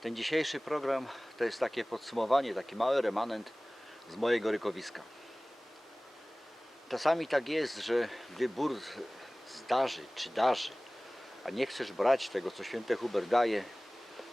Ten dzisiejszy program to jest takie podsumowanie, taki mały remanent z mojego rykowiska. Czasami tak jest, że gdy bór zdarzy czy darzy, a nie chcesz brać tego, co święty Hubert daje,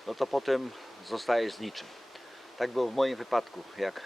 no to potem zostajesz z niczym. Tak było w moim wypadku, jak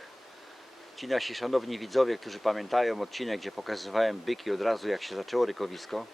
ci nasi szanowni widzowie, którzy pamiętają odcinek, gdzie pokazywałem byki od razu, jak się zaczęło rykowisko.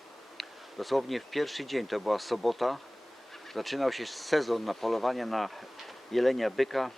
Dosłownie w pierwszy dzień, to była sobota, zaczynał się sezon na polowania na jelenia byka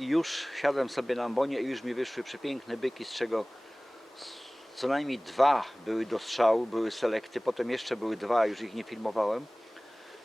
i już siadłem sobie na ambonie i już mi wyszły przepiękne byki, z czego co najmniej dwa były do strzału, były selekty, potem jeszcze były dwa, już ich nie filmowałem.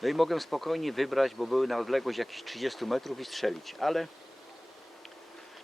No i mogłem spokojnie wybrać, bo były na odległość jakichś 30 metrów i strzelić, ale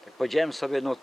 tak powiedziałem sobie, no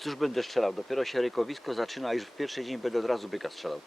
cóż będę strzelał, dopiero się rykowisko zaczyna, a już w pierwszy dzień będę od razu byka strzelał.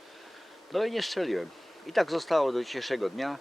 No i nie strzeliłem. I tak zostało do dzisiejszego dnia.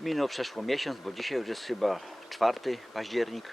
Minął przeszło miesiąc, bo dzisiaj już jest chyba 4 październik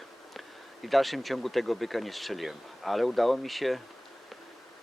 i w dalszym ciągu tego byka nie strzeliłem. Ale udało mi się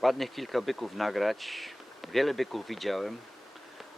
ładnych kilka byków nagrać. Wiele byków widziałem.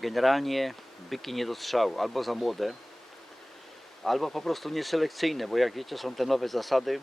Generalnie byki nie do strzału, albo za młode, albo po prostu nieselekcyjne, bo jak wiecie są te nowe zasady.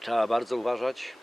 Trzeba bardzo uważać.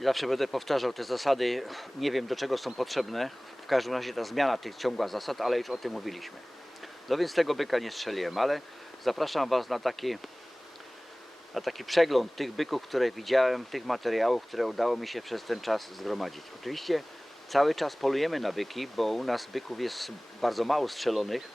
I zawsze będę powtarzał te zasady. Nie wiem do czego są potrzebne. W każdym razie ta zmiana tych ciągła zasad, ale już o tym mówiliśmy. No więc tego byka nie strzeliłem, ale zapraszam Was na taki, na taki przegląd tych byków, które widziałem, tych materiałów, które udało mi się przez ten czas zgromadzić. Oczywiście cały czas polujemy na byki, bo u nas byków jest bardzo mało strzelonych.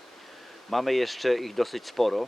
Mamy jeszcze ich dosyć sporo.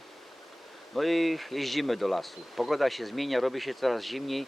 No i jeździmy do lasu. Pogoda się zmienia, robi się coraz zimniej,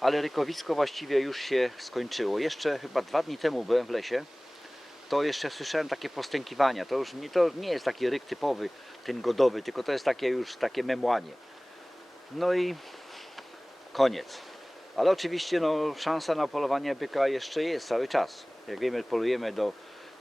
ale rykowisko właściwie już się skończyło. Jeszcze chyba dwa dni temu byłem w lesie to jeszcze słyszałem takie postękiwania. To już nie, to nie jest taki ryk typowy, ten godowy, tylko to jest takie już takie memłanie. No i koniec. Ale oczywiście no, szansa na polowanie byka jeszcze jest cały czas. Jak wiemy, polujemy do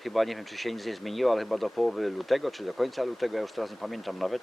chyba nie wiem, czy się nic nie zmieniło, ale chyba do połowy lutego, czy do końca lutego, ja już teraz nie pamiętam nawet.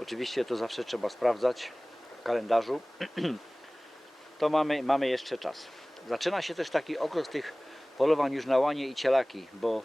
Oczywiście to zawsze trzeba sprawdzać w kalendarzu. to mamy, mamy jeszcze czas. Zaczyna się też taki okres tych polowań już na łanie i cielaki, bo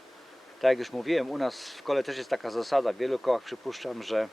tak jak już mówiłem, u nas w kole też jest taka zasada, w wielu kołach przypuszczam, że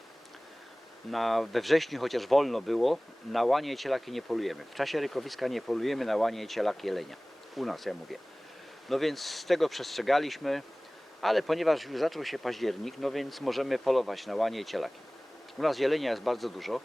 na, we wrześniu, chociaż wolno było, na łanie i cielaki nie polujemy. W czasie rykowiska nie polujemy na łanie i cielaki jelenia. U nas, ja mówię. No więc z tego przestrzegaliśmy, ale ponieważ już zaczął się październik, no więc możemy polować na łanie i cielaki. U nas jelenia jest bardzo dużo,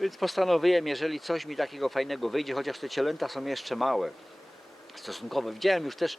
więc postanowiłem, jeżeli coś mi takiego fajnego wyjdzie, chociaż te cielęta są jeszcze małe, stosunkowo. Widziałem już też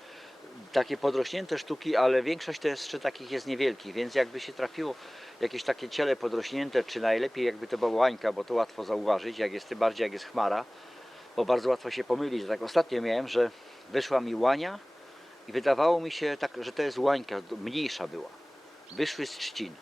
takie podrośnięte sztuki, ale większość to jeszcze takich jest niewielkich, więc jakby się trafiło jakieś takie ciele podrośnięte, czy najlepiej jakby to była łańka, bo to łatwo zauważyć, jak jest tym bardziej jak jest chmara, bo bardzo łatwo się pomylić. Tak ostatnio miałem, że wyszła mi łania i wydawało mi się tak, że to jest łańka, mniejsza była. Wyszły z trzcin.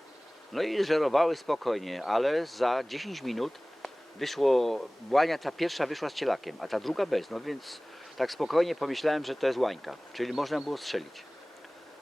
No i żerowały spokojnie, ale za 10 minut wyszło, łania ta pierwsza wyszła z cielakiem, a ta druga bez, no więc tak spokojnie pomyślałem, że to jest łańka, czyli można było strzelić.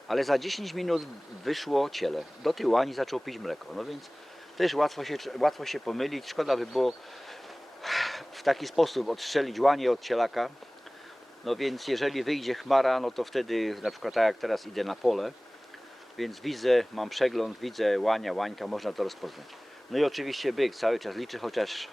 Ale za 10 minut wyszło ciele. Do tej łani zaczął pić mleko. No więc też łatwo się, łatwo się pomylić. Szkoda by było w taki sposób odstrzelić łanie od cielaka. No więc jeżeli wyjdzie chmara, no to wtedy na przykład tak jak teraz idę na pole, więc widzę, mam przegląd, widzę łania, łańka, można to rozpoznać. No i oczywiście byk cały czas liczy, chociaż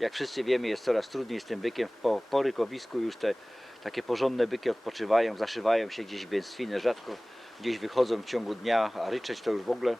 jak wszyscy wiemy jest coraz trudniej z tym bykiem. Po, po rykowisku już te takie porządne byki odpoczywają, zaszywają się gdzieś w gęstwinę, rzadko gdzieś wychodzą w ciągu dnia, a ryczeć to już w ogóle.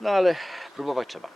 No ale próbować trzeba.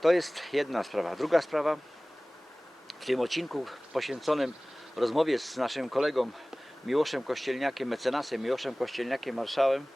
To jest jedna sprawa. Druga sprawa, w tym odcinku poświęconym rozmowie z naszym kolegą Miłoszem Kościelniakiem, mecenasem Miłoszem Kościelniakiem, marszałem,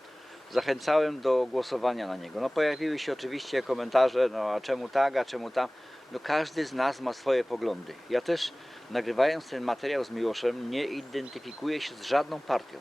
zachęcałem do głosowania na niego. No pojawiły się oczywiście komentarze, no a czemu tak, a czemu tam. No każdy z nas ma swoje poglądy. Ja też nagrywając ten materiał z Miłoszem nie identyfikuję się z żadną partią.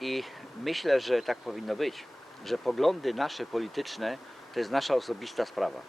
I myślę, że tak powinno być, że poglądy nasze polityczne to jest nasza osobista sprawa.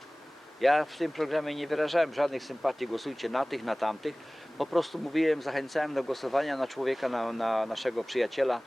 Ja w tym programie nie wyrażałem żadnych sympatii, głosujcie na tych, na tamtych. Po prostu mówiłem, zachęcałem do głosowania na człowieka, na, na naszego przyjaciela,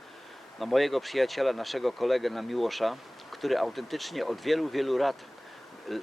na mojego przyjaciela, naszego kolegę, na Miłosza, który autentycznie od wielu, wielu lat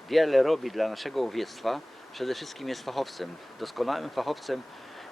wiele robi dla naszego łowiectwa. Przede wszystkim jest fachowcem, doskonałym fachowcem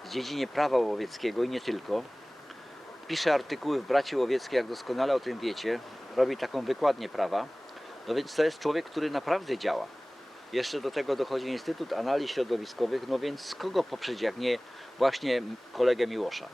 w dziedzinie prawa łowieckiego i nie tylko. Pisze artykuły w Bracie Łowieckiej, jak doskonale o tym wiecie. Robi taką wykładnię prawa. No więc to jest człowiek, który naprawdę działa. Jeszcze do tego dochodzi Instytut Analiz Środowiskowych, no więc kogo poprzeć, jak nie właśnie kolegę Miłosza.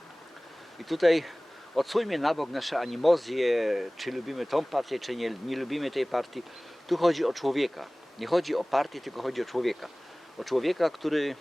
I tutaj odsójmy na bok nasze animozje, czy lubimy tą partię, czy nie, nie lubimy tej partii. Tu chodzi o człowieka. Nie chodzi o partię, tylko chodzi o człowieka. O człowieka, który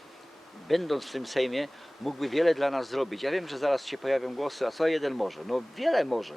będąc w tym Sejmie mógłby wiele dla nas zrobić. Ja wiem, że zaraz się pojawią głosy, a co jeden może? No wiele może.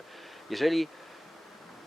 Jeżeli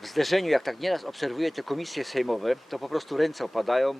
w zderzeniu, jak tak nieraz obserwuję te komisje sejmowe, to po prostu ręce opadają,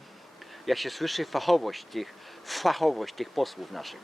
jak się słyszy fachowość tych, fachowość tych posłów naszych.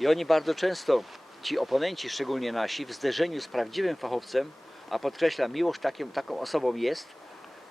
I oni bardzo często, ci oponenci, szczególnie nasi, w zderzeniu z prawdziwym fachowcem, a podkreślam, miłość takim, taką osobą jest,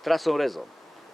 tracą rezon.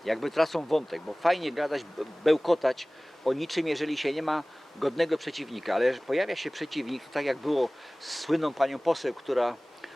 Jakby tracą wątek, bo fajnie gadać, be- bełkotać o niczym, jeżeli się nie ma godnego przeciwnika, ale pojawia się przeciwnik, tak jak było z słynną panią poseł, która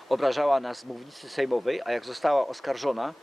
obrażała nas z mównicy sejmowej, a jak została oskarżona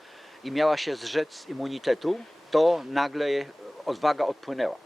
i miała się zrzec immunitetu, to nagle odwaga odpłynęła.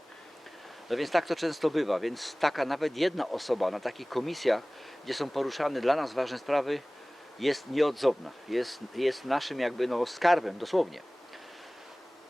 No więc tak to często bywa, więc taka nawet jedna osoba na takich komisjach, gdzie są poruszane dla nas ważne sprawy, jest nieodzowna, jest, jest naszym jakby no skarbem, dosłownie.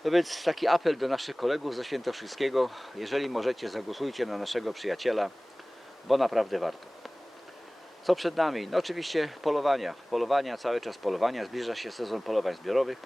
No więc taki apel do naszych kolegów ze Świętokrzyskiego, jeżeli możecie zagłosujcie na naszego przyjaciela, bo naprawdę warto. Co przed nami? No oczywiście polowania. Polowania, cały czas polowania. Zbliża się sezon polowań zbiorowych.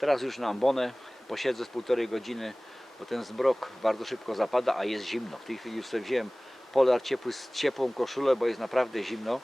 Teraz już na ambonę posiedzę z półtorej godziny, bo ten zmrok bardzo szybko zapada, a jest zimno. W tej chwili już sobie wziąłem polar ciepły z ciepłą koszulę, bo jest naprawdę zimno.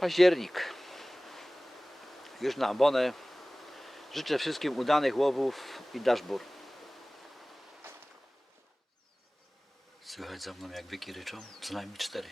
Październik. Już na ambonę. Życzę wszystkim udanych łowów i daszbur. Słychać za mną jak byki ryczą? Co najmniej cztery.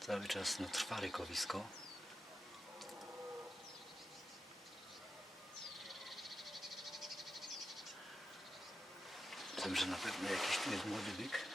Cały czas no, trwa rykowisko. Wiem, że na pewno jakiś tu jest młody byk.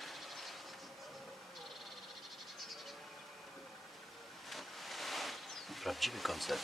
Prawdziwy koncert.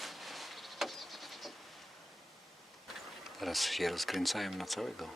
Teraz się rozkręcają na całego.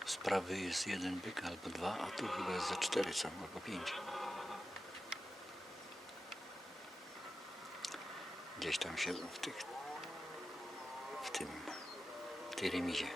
Tu z prawej jest jeden byk albo dwa, a tu chyba jest za cztery są, albo pięć. Gdzieś tam siedzą w tych, w tym, w tej remizie.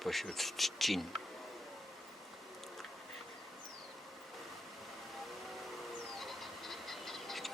Pośród trzcin.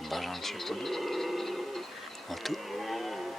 Bażan się pod... A tu,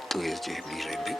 tu jest gdzieś bliżej byk.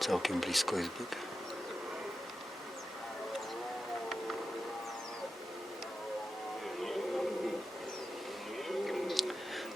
Całkiem blisko jest byk.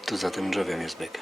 Tu za tym drzewem jest byk.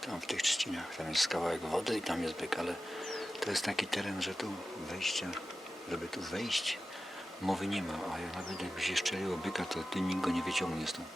Tam w tych trzcinach. Tam jest kawałek wody i tam jest byk, ale to jest taki teren, że tu wejścia, żeby tu wejść, mowy nie ma. A nawet jakby się szczeliło byka, to ty nikt go nie wyciągnie stąd.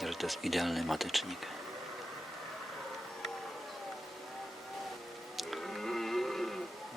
Że to jest idealny matecznik.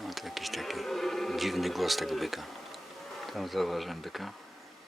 No to jakiś taki dziwny głos tego byka. Tam zauważyłem byka,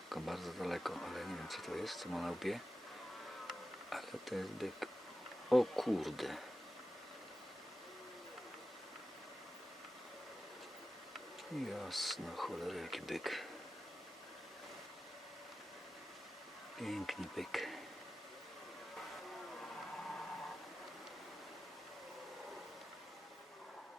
tylko bardzo daleko, ale nie wiem co to jest, co ma na łbie. Ale to jest byk. O kurde. Jasno, cholera, jaki byk. Piękny byk.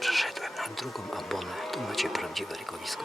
Przeszedłem na drugą abonę. Tu macie prawdziwe rykowisko.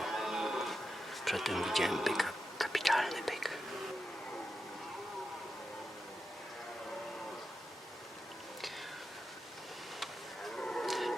Przedtem widziałem byka. Kapitalny byk.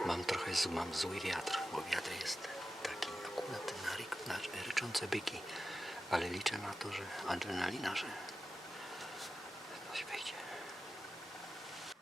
Mam trochę mam zły wiatr, bo wiatr jest taki akurat na, na ryczące byki, ale liczę na to, że adrenalina, że coś wyjdzie.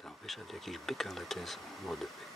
Tam wyszedł jakiś byk, ale to jest młody byk.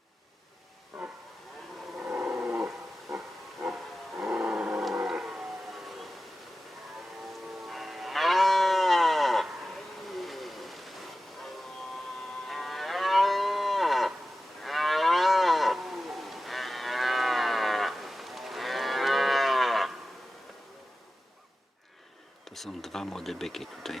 To są dwa młode byki tutaj.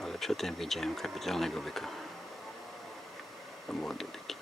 Ale przedtem widziałem kapitalnego byka. To młode byki.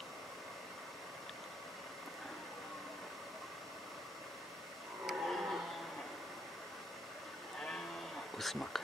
Usmak.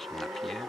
Się napije.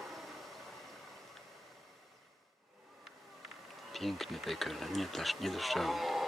Piękny ale nie, nie do.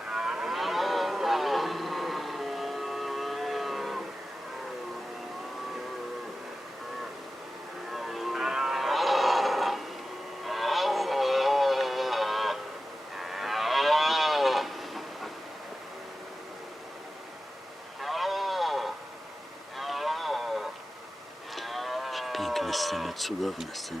Sceny, cudowne sceny.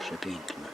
Przepiękne.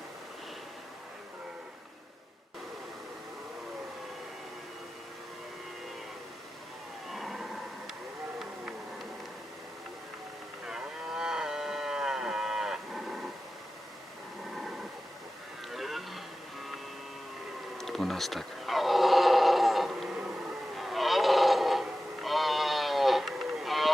Dwunastak.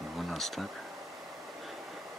Dwunastak.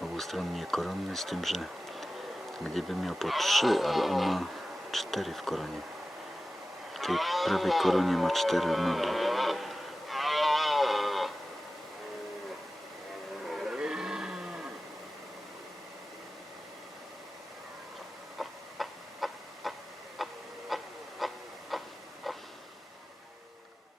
Obustronnie koronny, z tym, że gdyby miał po trzy, ale on ma cztery w koronie. W tej prawej koronie ma cztery nogi.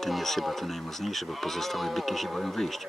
Ten jest chyba ten najmocniejszy, bo pozostałe byki się boją wyjść.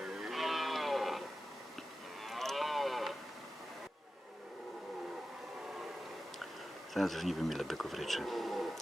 Teraz już nie wiem ile byków ryczy.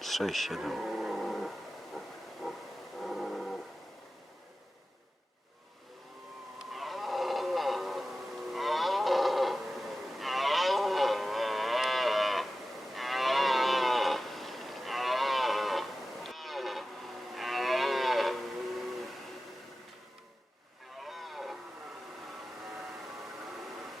Z 6, 7.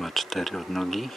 ma cztery odnogi.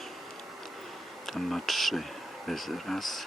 Tam ma trzy. To jest raz.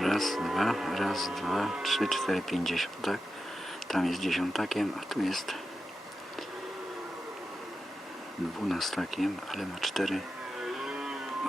Raz, dwa, raz, dwa, trzy, cztery, pięć, dziesiątak. Tam jest dziesiątakiem, a tu jest dwunastakiem, ale ma cztery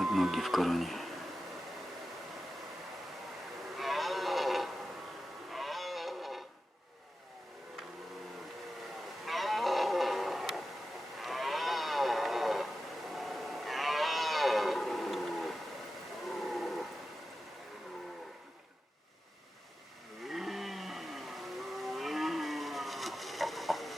odnogi w koronie.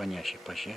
Łania się pasie.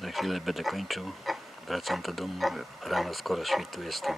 Za chwilę będę kończył. Wracam do domu. Rano skoro świtu jestem.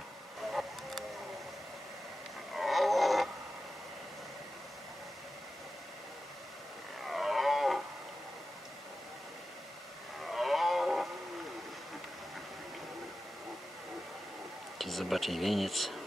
Zobaczyć wieniec.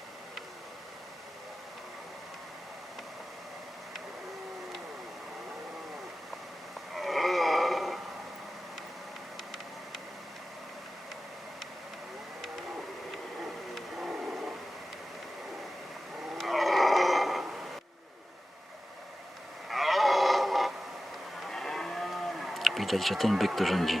Widać, że ten byk tu rządzi.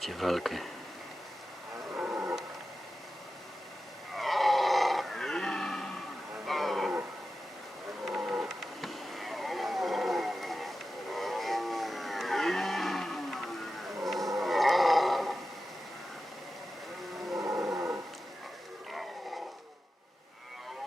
Macie walkę.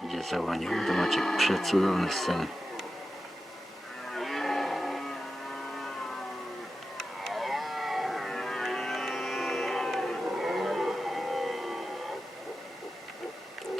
Idzie za łanią, to macie przecudowne sceny.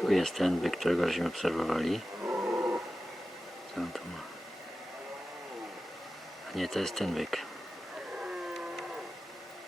Tu jest ten byk, którego żeśmy obserwowali. Co on tu ma? A nie, to jest ten byk.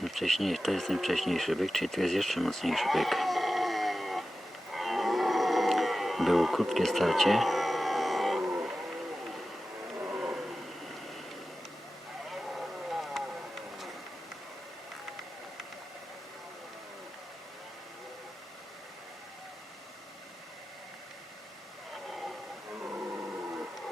Ten wcześniejszy, to jest ten wcześniejszy byk, czyli tu jest jeszcze mocniejszy byk. Było krótkie starcie.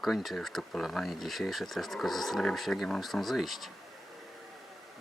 Kończę już to polowanie dzisiejsze, teraz tylko zastanawiam się, jak ja mam stąd zejść.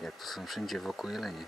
Jak tu są wszędzie wokół jelenie.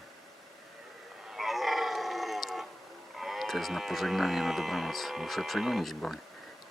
To jest na pożegnanie, na dobranoc. Muszę przegonić, bo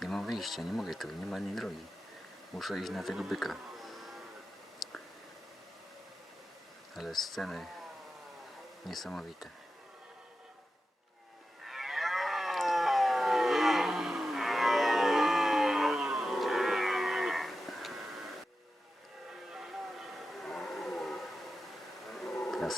nie mam wyjścia, nie mogę tu, nie ma ani drogi. Muszę iść na tego byka. Ale sceny niesamowite.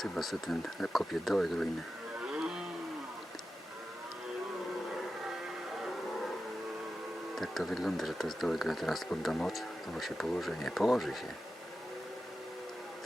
Chyba sobie ten kopię dołek ruiny. Tak to wygląda, że to jest dołek, ale teraz oddam moc, albo się położy. Nie, położy się.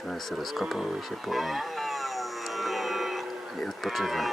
Teraz sobie rozkopał i się położy. I odpoczywa.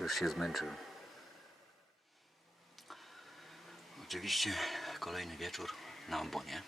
Już się zmęczył. Oczywiście kolejny wieczór na ambonie.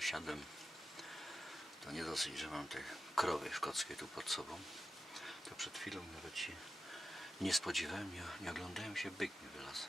Siadłem. To nie dosyć, że mam te krowy szkockie tu pod sobą. To przed chwilą nawet się nie spodziewałem, nie, nie oglądałem się, byk mi wylazł.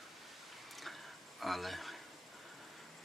Ale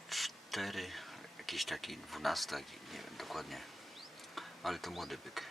cztery, jakiś taki dwunastak, nie wiem dokładnie, ale to młody byk.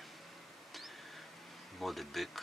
Młody byk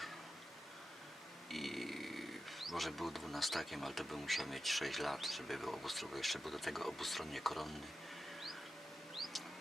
i może był dwunastakiem, ale to by musiał mieć 6 lat, żeby był obustronny, jeszcze był do tego obustronnie koronny.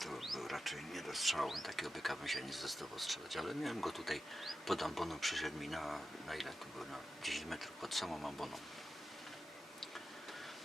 To był raczej nie do strzału, takiego byka bym się nie zdecydował strzelać, ale miałem go tutaj pod amboną, przyszedł mi na, na ile to było, na 10 metrów pod samą amboną.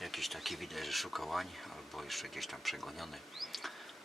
Jakiś taki widać, że szukał łań, albo jeszcze gdzieś tam przegoniony.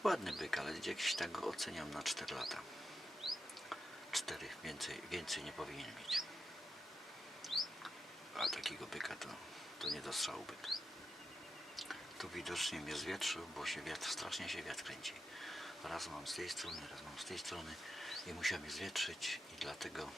Ładny byk, ale gdzieś tak go oceniam na 4 lata. 4, więcej, więcej nie powinien mieć. A takiego byka to, to nie dostrzał byk. Tu widocznie mnie zwietrzył, bo się wiatr, strasznie się wiatr kręci. Raz mam z tej strony, raz mam z tej strony i musiał mnie zwietrzyć i dlatego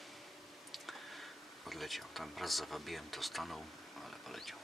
odleciał. Tam raz zawabiłem, to stanął, ale poleciał.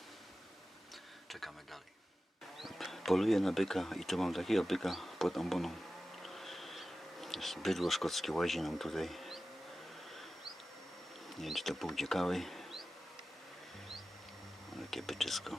Czekamy dalej. Poluję na byka i tu mam takiego byka pod amboną. Jest bydło szkockie łazi nam tutaj. Nie wiem czy to pół dziekały. Takie byczysko.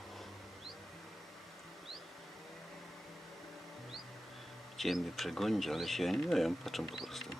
Chciałem mnie przegonić, ale się nie dają, patrzą po prostu.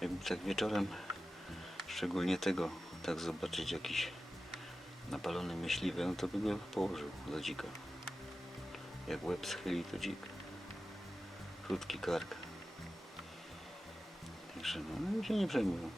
Jakby tak wieczorem, szczególnie tego, tak zobaczyć jakiś napalony myśliwy, no to by go położył do dzika. Jak łeb schyli, to dzik. Krótki kark. Także no się nie przejmują.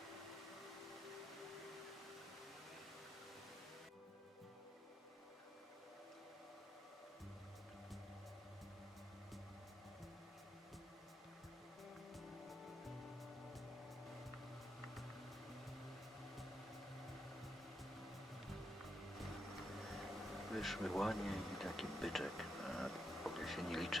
Wyszły łanie i taki byczek. A ogóle się nie liczy.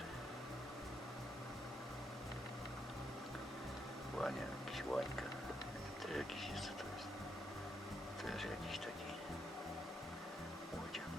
Łania, jakiś łańka. To jakiś jest, to jest? Też jakiś taki łodzian.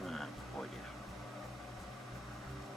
A, młodzież.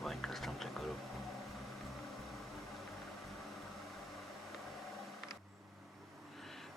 Łańka z tamtego roku.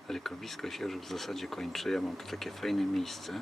Rykowisko się już w zasadzie kończy. Ja mam tu takie fajne miejsce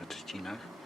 na Trzcinach.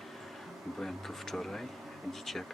Byłem tu wczoraj. Widzicie jak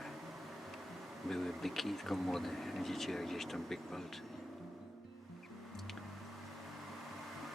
były byki, tylko młode. Widzicie jak gdzieś tam byk walczy.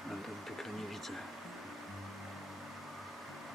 Ale byka nie widzę.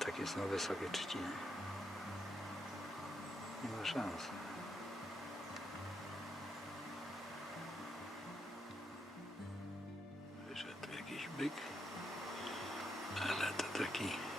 Takie są wysokie trzciny. Nie ma szans. Wyszedł jakiś byk, ale to taki